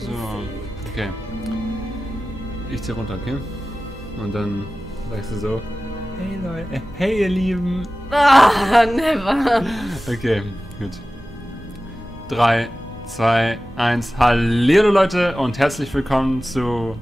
So, okay. Ich zieh runter, okay? Und dann sagst du so, hey Leute, hey ihr Lieben. Ah, never. Okay, gut. 3, 2, 1, hallo Leute und herzlich willkommen zu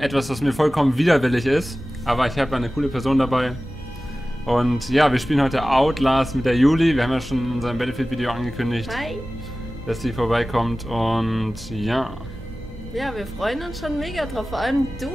etwas, was mir vollkommen widerwillig ist. Aber ich habe eine coole Person dabei. Und ja, wir spielen heute Outlast mit der Juli. Wir haben ja schon in unserem Battlefield-Video angekündigt, Hi. Dass die vorbeikommt. Und ja, Ja, wir freuen uns schon mega drauf. Vor allem du.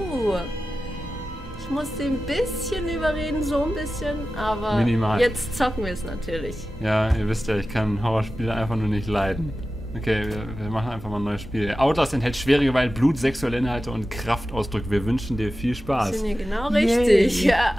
Ich musste ein bisschen überreden, so ein bisschen. Aber Minimal. jetzt zocken wir es natürlich. ja, ihr wisst ja, ich kann Horrorspiele einfach nur nicht leiden. Okay, wir, wir machen einfach mal ein neues Spiel. Outlast enthält schwere Gewalt, Blut, sexuelle Inhalte und Kraftausdrücke. Wir wünschen dir viel Spaß. Sind hier genau richtig. Yay. Ja,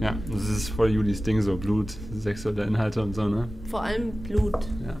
Ja, das ist voll Julis Ding so, Blut, sexuelle Inhalte und so, ne? vor allem Blut. Ja.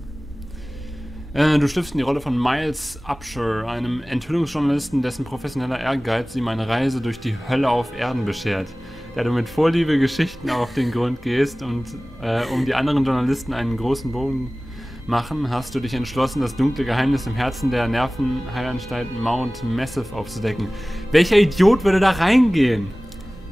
Äh, du schlüpfst in die Rolle von Miles Upshur, einem Enthüllungsjournalisten, dessen professioneller Ehrgeiz ihm eine Reise durch die Hölle auf Erden beschert. Da du mit Vorliebe Geschichten auf den Grund gehst und äh, um die anderen Journalisten einen großen Bogen machen, hast du dich entschlossen, das dunkle Geheimnis im Herzen der Nervenheilanstalt Mount Massive aufzudecken. Welcher Idiot würde da reingehen?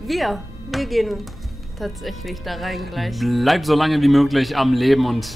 Wir, wir gehen tatsächlich da rein gleich. Bleib so lange wie möglich am Leben und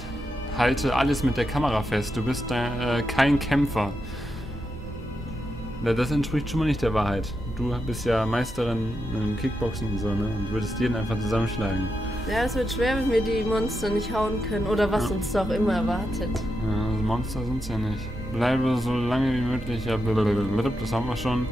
halte alles mit der Kamera fest. Du bist äh, kein Kämpfer. Das entspricht schon mal nicht der Wahrheit. Du bist ja Meisterin im Kickboxen und so, ne? Und würdest jeden einfach zusammenschlagen. Ja, es wird schwer, wenn wir die Monster nicht hauen können. Oder was Ja. uns da auch immer erwartet. Ja, also Monster sind's ja nicht. Bleibe so lange wie möglich. Ja, blablabla, das haben wir schon.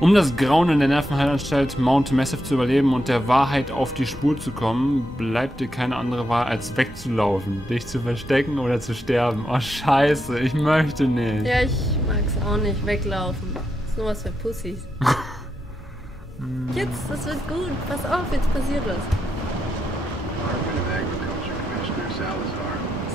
Um das Grauen in der Nervenheilanstalt Mount Massive zu überleben und der Wahrheit auf die Spur zu kommen, bleibt dir keine andere Wahl, als wegzulaufen, dich zu verstecken oder zu sterben. Oh Scheiße, ich möchte nicht. Ja, ich mag's auch nicht. Weglaufen. Ist nur was für Pussys. Jetzt, das wird gut. Pass auf, jetzt passiert was.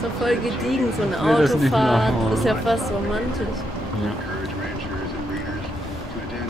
Doch voll gediegen, so eine Autofahrt. Ist ja fast romantisch. Ja.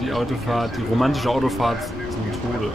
Die Autofahrt, die romantische Autofahrt zum Tode.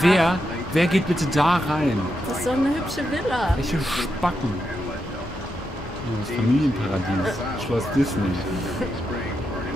Wer, wer geht bitte da rein? Das ist doch eine hübsche Villa. Welche Spacken? Ja, das Familienparadies. Schloss Disney.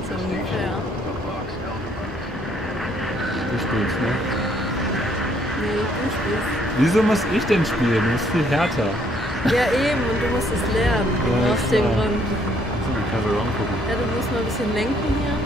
So ungefähr. Du spielst, ne? Nee, du spielst. Wieso muss ich denn spielen? Du bist viel härter. Ja, eben. Und du musst es lernen. Ja, aus dem. Grund. Ja, du musst mal ein bisschen lenken hier.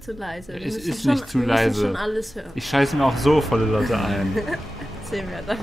Nicht zu leise. Wir Es ist schon, nicht zu leise. schon alles hören. Ich scheiße mir auch so volle Lotte ein. Sehen wir dann.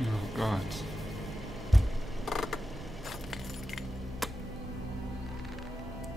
Oh Gott.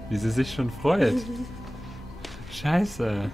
Wie sie sich schon freut. Scheiße.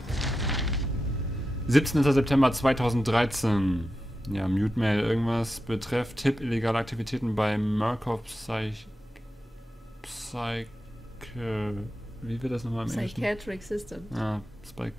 17. September 2013. Ja, Mute Mail, irgendwas betrifft Tipp illegale Aktivitäten bei Murkoff Psych. Psych. Wie wird das nochmal im Englischen? Psychiatric System. Ah, Spike.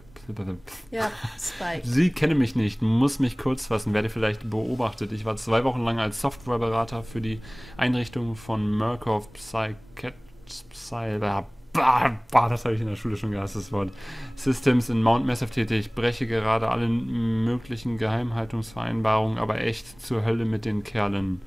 Ja, Spike. Sie kennen mich nicht, muss mich kurz fassen, werde vielleicht beobachtet. Ich war zwei Wochen lang als Softwareberater für die Einrichtung von Murkoff Psychiat... Psy... Bah, bah, bah, das habe ich in der Schule schon gehasst, das Wort. Systems in Mount Massive tätig, breche gerade alle möglichen Geheimhaltungsvereinbarungen, aber echt zur Hölle mit den Kerlen.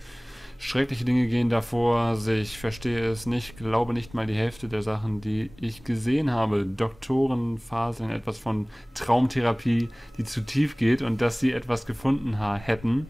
Schreckliche Dinge gehen davor sich, verstehe es nicht, glaube nicht mal die Hälfte der Sachen, die ich gesehen habe. Doktoren faseln etwas von Traumtherapie, die zu tief geht und dass sie etwas gefunden ha hätten,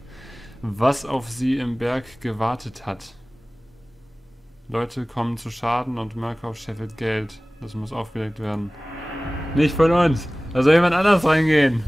was auf sie im Berg gewartet hat. Leute kommen zu Schaden und Murkoff scheffelt Geld. Das muss aufgedeckt werden. Nicht von uns. Da soll jemand anders reingehen.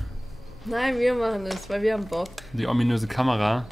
Nein, wir machen es, weil wir haben Bock. Die ominöse Kamera.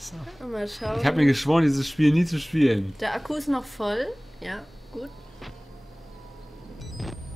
Scheiße. Mal schauen. Ich habe mir geschworen, dieses Spiel nie zu spielen. Der Akku ist noch voll. Ja, gut.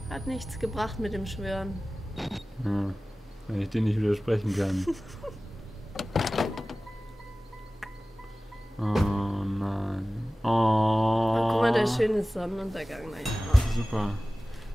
Hat nichts gebracht mit dem Schwören. Ja, wenn ich den nicht widersprechen kann. Oh nein. Oh, Oh. guck mal, der schöne Sonnenuntergang. Nein. Super.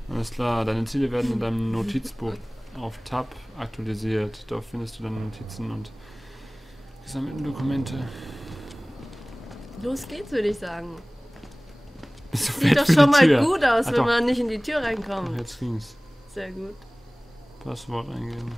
Alles klar. Deine Ziele werden in deinem Notizbuch auf Tab aktualisiert. Dort findest du deine Notizen und gesammelten Dokumente. Los geht's, würde ich sagen. Du Sieht doch schon mal gut aus, Ah, wenn doch. man nicht in die Tür Ach, reinkommt. jetzt ging's. Sehr gut. Passwort eingeben.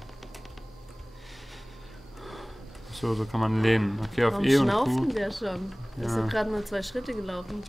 So, so kann man lehnen. Okay, auf Warum E und Q. der schon? Der ist Ja. doch gerade nur zwei Schritte gelaufen.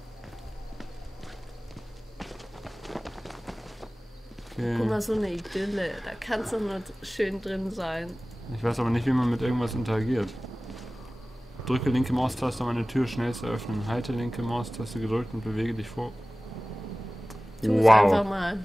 Guck Okay. mal, so eine Idylle. Da kann's doch nur schön drin sein. Ich weiß aber nicht, wie man mit irgendwas interagiert. Drücke linke Maustaste, um eine Tür schnell zu öffnen. Halte linke Maustaste gedrückt und bewege dich vor. Tu es einfach mal.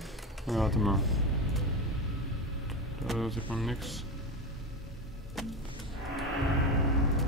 Ja, warte mal. Da sieht man nichts.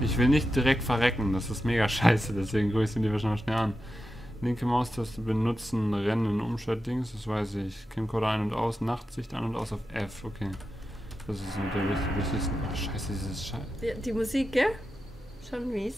Ich will nicht direkt verrecken, das ist mega scheiße, deswegen grüße ich die wahrscheinlich schnell an. Linke Maustaste benutzen, Rennen, Umschaltdings, das weiß ich. Camcorder ein und aus, Nachtsicht an und aus auf F, okay. Das ist mit der wichtig- wichtigsten. Ach, scheiße, dieses Scheiße. Die, die Musik, gell? Schon mies.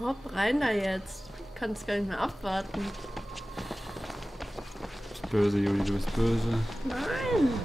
Hopp, rein da jetzt. Kannst gar nicht mehr abwarten. Du bist böse, Juli, du bist böse. Nein!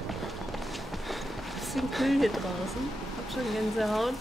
Bisschen kühl hier draußen. Hab schon Gänsehaut.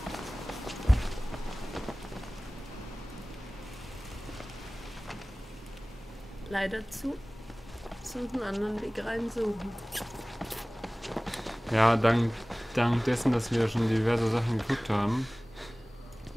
Leider zu. Müssen einen anderen Weg reinsuchen. Ja, dank, dank dessen, dass wir schon diverse Sachen geguckt haben.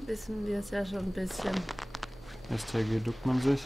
Wissen wir es ja schon ein bisschen. STG duckt man sich.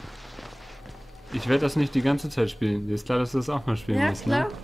Ich werde das nicht die ganze Zeit spielen. Dir ist klar, dass du das auch mal spielen Ja, musst, klar. ne?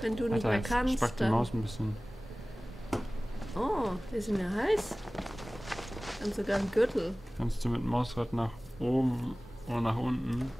Wenn du nicht Alter, mehr jetzt kannst, spackt die. Maus ein bisschen. Oh, wir sind ja heiß. Und sogar ein Gürtel. Kannst du mit dem Mausrad nach oben oder nach unten?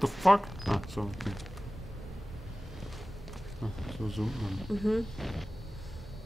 The fuck? Ah, so, okay. Ah, so zoomt man. Mhm.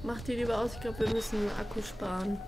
Mach die lieber aus. Ich glaube, wir müssen Akku sparen.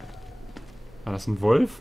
War das ein Wolf?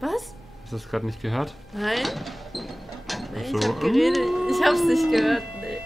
Was? Hast du das gerade nicht gehört? Nein? Nee, so. ich hab geredet. Ich hab's nicht gehört. Nee.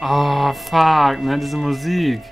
Ah, fuck, ne, diese Musik.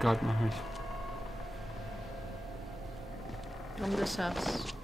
Gott, mach mich. Komm, du schaffst.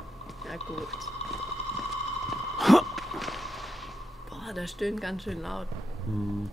Ja, gut. Boah, der stöhnt ganz schön laut. Hm.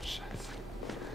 Scheiße.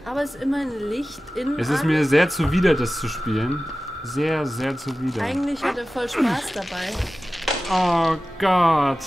Aber es ist immerhin Licht in. Es ist mir sehr zuwider, das zu spielen. Sehr, sehr zuwider. Eigentlich hat er voll Spaß dabei. Oh Gott.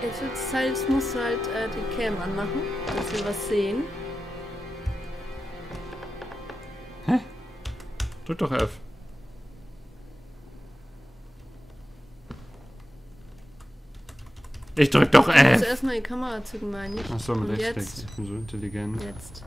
Jetzt wird es Zeit, jetzt musst du halt äh, die Cam anmachen, dass wir was sehen. Drück doch F. Ich drück doch Du musst F. erstmal die Kamera zücken, meine ich. Achso, mit jetzt, Ich bin so intelligent. jetzt.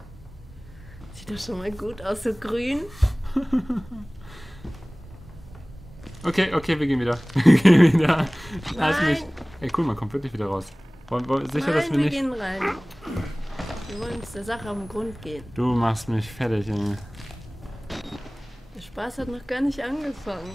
Sieht doch schon mal gut aus, so grün. Okay, okay, wir gehen wieder. Wir gehen wieder. Lass Nein. mich. Ey, cool, man kommt wirklich wieder raus. Wollen, wollen, sicher, Nein, dass wir wir nicht. gehen rein. Wir wollen uns der Sache auf den Grund gehen. Du machst mich fertig, ey. Der Spaß hat noch gar nicht angefangen.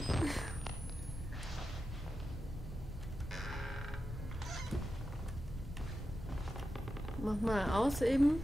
Mach mal aus eben.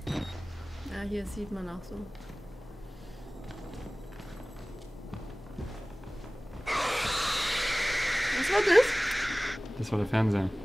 Ja, hier sieht man auch so. Was war das? Das war der Fernseher.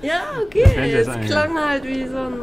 Ja, okay. Es klang halt wie so ein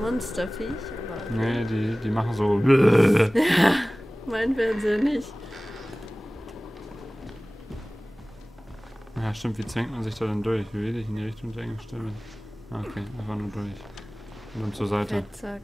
Monsterviech. Aber Nee, die, die machen so. mein Fernseher nicht. Ja, stimmt, wie zwängt man sich da denn durch? Wie will ich in die Richtung der engen Stelle? Ah, okay, einfach nur durch. Und dann zur Seite. Fettsack.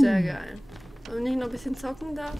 Sehr geil. Sollen wir nicht noch ein bisschen zocken da?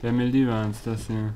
Wäre mir lieber als das hier.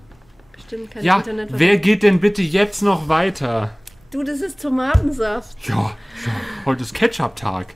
Bestimmt kein Ja, Internet. wer geht denn bitte jetzt noch weiter? Du, das ist Tomatensaft. Ja, ja heute ist Ketchup-Tag.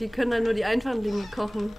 Die können dann nur die einfachen Dinge kochen.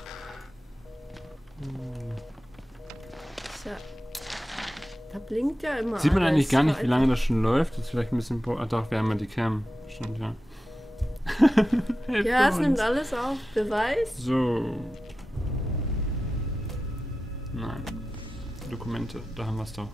Tja. Da blinkt ja immer. Sieht man alles. eigentlich gar nicht, wie lange das schon läuft? Das ist vielleicht ein bisschen. Ah, doch, wir haben ja die Cam. Stimmt, ja. Ja, es nimmt alles auf. Beweis. So. Nein. Dokumente, da haben wir es doch.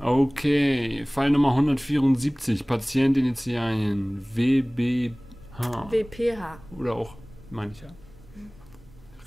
Okay, Fall Nummer 174, Patientinitialien, WBH. WPH. Oder auch, meine ich ja.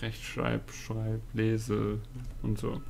Rechtschreib, Schreib, Lese und so.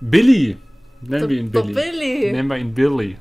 Billy. Nennen wir ihn Billy. Billy. Nennen wir ihn Billy.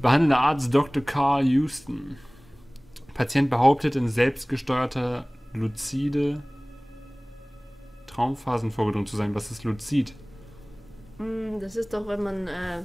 Behandelnder Arzt Dr. Carl Houston. Patient behauptet, in selbstgesteuerter luzide Traumphasen vorgedrungen zu sein. Was ist luzid? Hm, das ist doch, wenn man äh,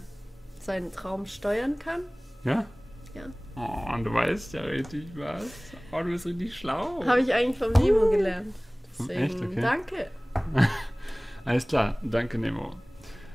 seinen Traum steuern kann. Ja? Ja. Oh, und du weißt ja richtig was. Oh, du bist richtig schlau. Habe ich eigentlich vom Nemo gelernt. Deswegen, echt? Okay. danke. Alles klar, danke Nemo.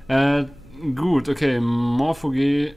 Äh, gut, okay, Morphoge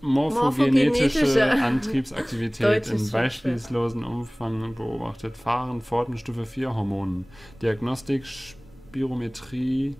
morphogenetische Morphogenetische Antriebsaktivität in ist beispielslosen Umfang beobachtet. Fahren fort mit Stufe 4 Hormonen. Diagnostik, Spirometrie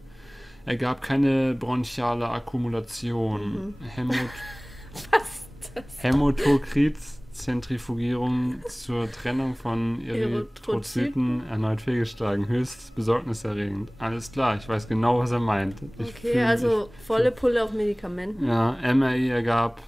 ergab keine bronchiale Akkumulation. Mhm. Hämot Was? Das? Hämotokrit-Zentrifugierung zur Trennung von Erythrozyten erneut fehlgeschlagen. Höchst besorgniserregend. Alles klar, ich weiß genau, was er meint. Ich Okay, fühl- also volle Pulle auf Medikamenten. ja, MRI ergab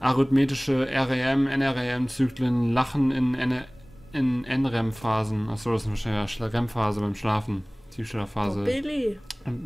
arrhythmetische REM, NREM-Zyklen, Lachen in, N in NREM-Phasen. Achso, das ist wahrscheinlich REM-Phase beim Schlafen. Oh, Tiefschlafphase. Billy.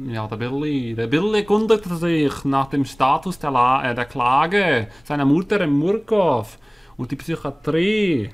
Ja, der Billy. Der Billy kundete sich nach dem Status der, La äh, der Klage seiner Mutter in Murkow und die Psychiatrie.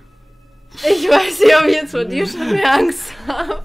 Ich weiß nicht, ob ich jetzt vor dir schon mehr Angst habe.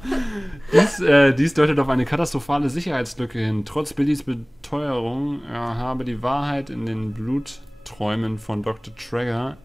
Dies, äh, dies deutet auf eine katastrophale Sicherheitslücke hin. Trotz Billys Beteuerung, er habe die Wahrheit in den Blutträumen von Dr. Traeger.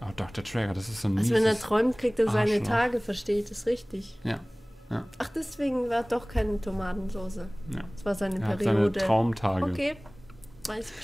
Oh, Dr. Traeger, das ist so ein Also wenn er träumt, kriegt er seine. Tage, verstehe ich das richtig. Ja, ja, Ach, deswegen war doch keine Tomatensauce. ja. Das war seine Er hat seine Periode. Traumtage. okay.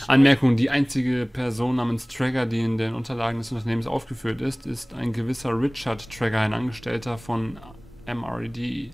Anmerkung: Die einzige Person namens Traeger, die in den Unterlagen des Unternehmens aufgeführt ist, ist ein gewisser Richard Traeger, ein Angestellter von MRD.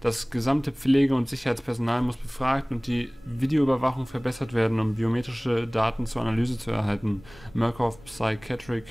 Das gesamte Pflege- und Sicherheitspersonal muss befragt und die Videoüberwachung verbessert werden, um biometrische Daten zur Analyse zu erhalten. Murkoff Psychiatric,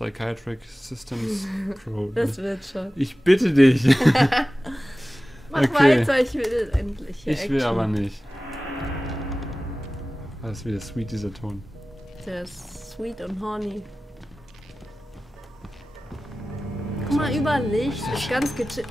Psychiatric Systems Pro. Das wird schon. Ich bitte dich. Mach Okay. weiter, ich will endlich. hier Ich will Action. aber nicht. Das ist wieder sweet, dieser Ton. Der ist sweet und horny. Guck mal, überall Licht. Ist ganz gechillt.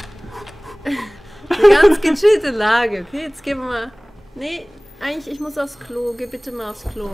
Ganz gechillte Lage. Okay, jetzt gehen wir mal. Nee, eigentlich, ich muss aufs Klo. Geh bitte mal aufs Klo.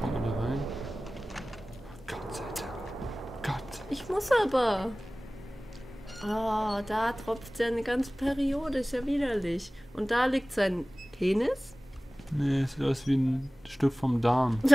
Kommt man da rein? Gott sei Dank. Gott. Ich muss aber. Oh, da tropft seine ganze Periode. Ist ja widerlich. Und da liegt sein Penis. Nee, es sieht aus wie ein Stück vom Darm.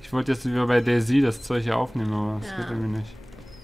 Ich wollte jetzt wie bei Daisy das Zeug hier aufnehmen, aber das Ja. geht irgendwie nicht.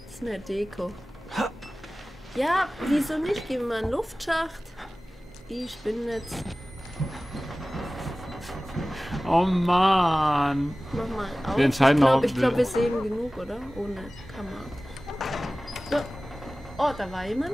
Das ist mehr Deko. Ja, wieso nicht? Gehen wir mal in den Luftschacht. Ich Spinnennetz. Oh Mann. Mach mal auf. Wir entscheiden ich noch, glaube, ob ich glaub, wir- sehen genug, oder? Ohne Kamera. Oh, da war jemand.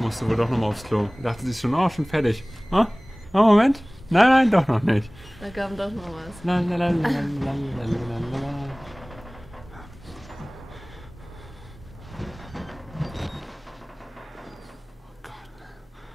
Musste wohl doch nochmal aufs Klo. Dachte sich schon, oh, schon fertig. Ah? Oh, Moment. Nein, nein, doch noch nicht. Da kam doch noch was. La, la, la, la, la, la, la, la.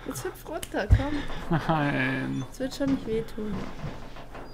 Jetzt hüpf runter, komm. Nein. Es wird schon nicht wehtun.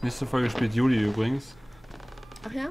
Nächste Folge spielt Juli übrigens. Ach ja?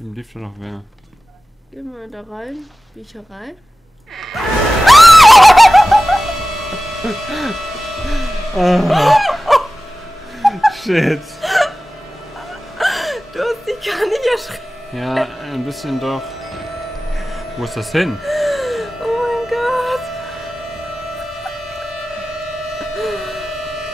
Im lief schon noch wer. Gehen wir da rein. Bücherei. Shit. Du hast dich gar nicht erschreckt. Ja, ein bisschen doch. Wo ist das hin?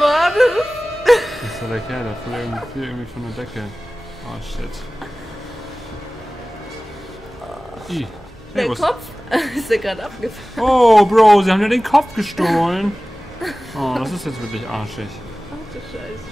War das? Das ist doch der Kerl, der fiel irgendwie, von der Decke. Oh shit. I. Hey, Der Kopf ist ja gerade abgefallen. Oh, Bro, sie haben dir den Kopf gestohlen. Oh, das ist jetzt wirklich arschig. Ach du Scheiße.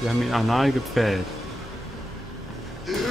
Sie haben ihn anal gepfählt.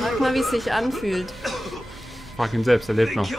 Frag mal, wie es sich anfühlt. Frag ihn selbst, er lebt noch.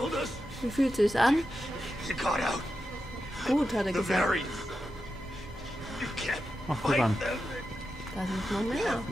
Wie fühlt es sich an? Gut, hat er gesagt. Ach, guck an. Da sind noch mehr.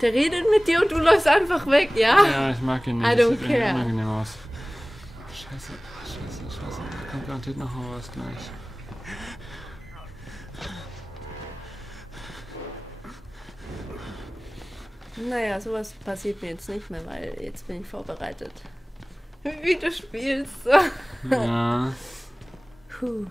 Der redet mit dir und du läufst einfach weg, ja? Ja, ich mag ihn nicht. I Das don't sieht care. unangenehm aus. Scheiße, scheiße, scheiße. Da kommt garantiert noch mal was gleich. Naja, sowas passiert mir jetzt nicht mehr, weil jetzt bin ich vorbereitet. Wie du spielst. Ja, Puh.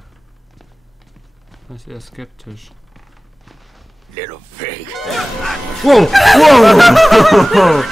das ist eher skeptisch. Little pig. Wow, wow!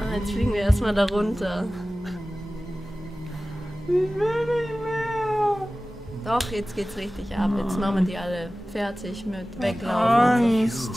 Ah, jetzt fliegen wir erstmal da runter. Doch, jetzt geht's richtig ab. Jetzt machen wir die alle fertig mit Weglaufen. und so.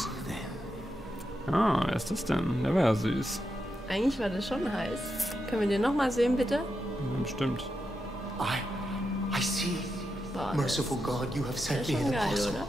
Ah, wer ist das denn? Der war ja süß. Eigentlich war das schon heiß. Können wir den nochmal sehen, bitte? Ja, bestimmt. I, I see. Boah, Merciful God, you have sent ist me an geil, apostle. oder?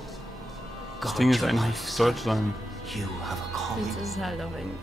Das Ding ist eigentlich. Deutsch sein. You have a calling. Jetzt ist es halt auf Englisch.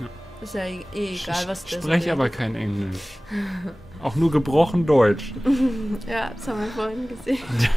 Ja. Ist ja eh egal, was Ich das spreche aber kein Englisch. Auch nur gebrochen Deutsch. Ja, das haben wir vorhin gesehen.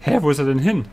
Hä, wo ist er denn hin?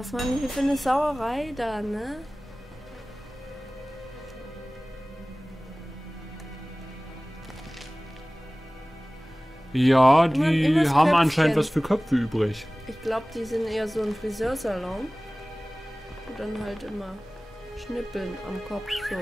Was machen die hier für eine Sauerei da, ne? Ja, die haben anscheinend Köpfchen. was für Köpfe übrig. Ich glaube, die sind eher so ein Friseursalon. Und dann halt immer schnippeln am Kopf so.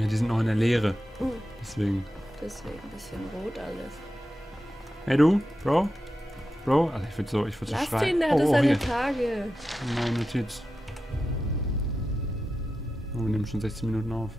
Ja, die sind noch in der Leere. Mhm. Deswegen. Deswegen ein bisschen rot alles. Hey du, Bro? Bro? Also ich würde so, ich würde so Lass schreien. den, der oh, hatte oh, seine hier. Tage. Meine Notiz. Oh, wir nehmen schon 16 Minuten auf.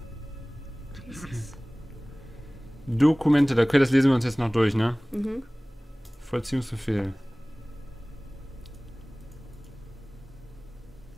Dokumente, da okay, das lesen wir uns jetzt noch durch, ne? Mhm. Vollziehungsbefehl.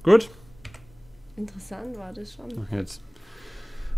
Gut? Interessant war das schon. Ach, jetzt.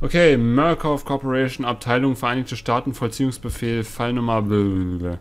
Okay, Murkoff Corporation, Abteilung Vereinigte Staaten, Vollziehungsbefehl, Fallnummer blablabla.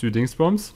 Südingsbombs.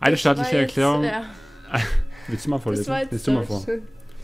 Eine war staatliche jetzt, Erklärung. Ja, Willst du mal vorlesen? Lies du mal vor.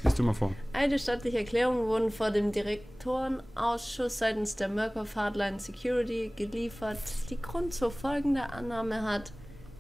Lies du mal vor. Eine staatliche Erklärung wurden vor dem Direktorenausschuss seitens der Murkoff Hardline Security geliefert, die Grund zur folgenden Annahme hat.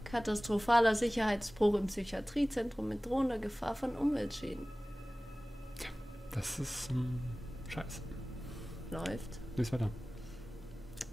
Katastrophaler Sicherheitsbruch im Psychiatriezentrum mit drohender Gefahr von Umweltschäden. Das ist ähm, scheiße. Läuft. Lies weiter.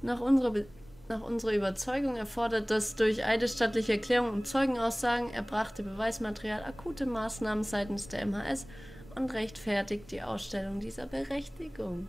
Nach unserer, Be nach unserer Überzeugung erfordert das durch eidesstattliche Erklärung und Zeugenaussagen erbrachte Beweismaterial akute Maßnahmen seitens der MHS und rechtfertigt die Ausstellung dieser Berechtigung.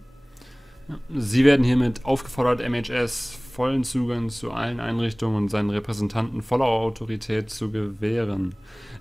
Sie werden hiermit aufgefordert, MHS vollen Zugang zu allen Einrichtungen und seinen Repräsentanten voller Autorität zu gewähren.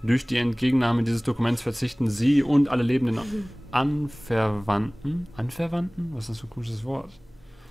Durch die Entgegennahme dieses Dokuments verzichten Sie und alle lebenden Anverwandten. Anverwandten? Was ist das für ein komisches Wort?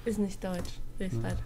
Ist nicht deutsch. Lies weiter.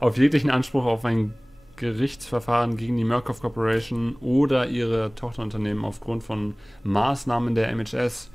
Auf jeglichen Anspruch auf ein Gerichtsverfahren gegen die Murkoff Corporation oder ihre Tochterunternehmen aufgrund von Maßnahmen der MHS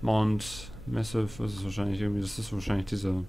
Mount Massive, das ist wahrscheinlich irgendwie, das ist wahrscheinlich diese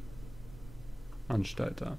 Anstalt da.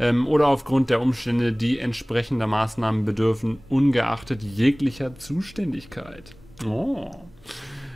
Ähm, oder aufgrund der Umstände, die entsprechender Maßnahmen bedürfen, ungeachtet jeglicher Zuständigkeit. Oh.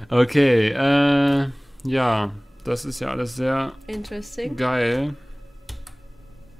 Okay, äh, ja, das ist ja alles sehr Interesting. geil.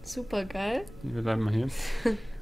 Super geil. Wir bleiben mal hier.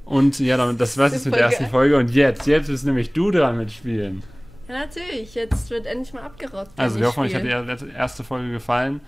Und ja, damit, das war's jetzt mit der ersten Supergeil. Folge. Und jetzt, jetzt ist nämlich du dran mit Spielen. Ja, natürlich. Jetzt wird endlich mal abgerockt. wenn Also, wir ich hoffen, euch hat die erste Folge gefallen.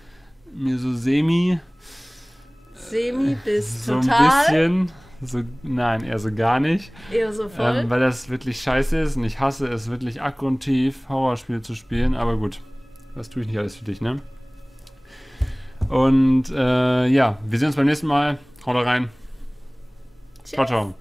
Mir so semi, Semi bis so ein total. bisschen. So, nein, eher so gar nicht. Eher so voll. Ähm, weil das wirklich scheiße ist und ich hasse es wirklich abgrundtief, Horrorspiele zu spielen. Aber gut, das tue ich nicht alles für dich, ne? Und äh, ja, wir sehen uns beim nächsten Mal. Haut da rein. Ciao, ciao.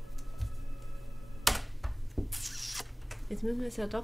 Jetzt müssen wir es ja doch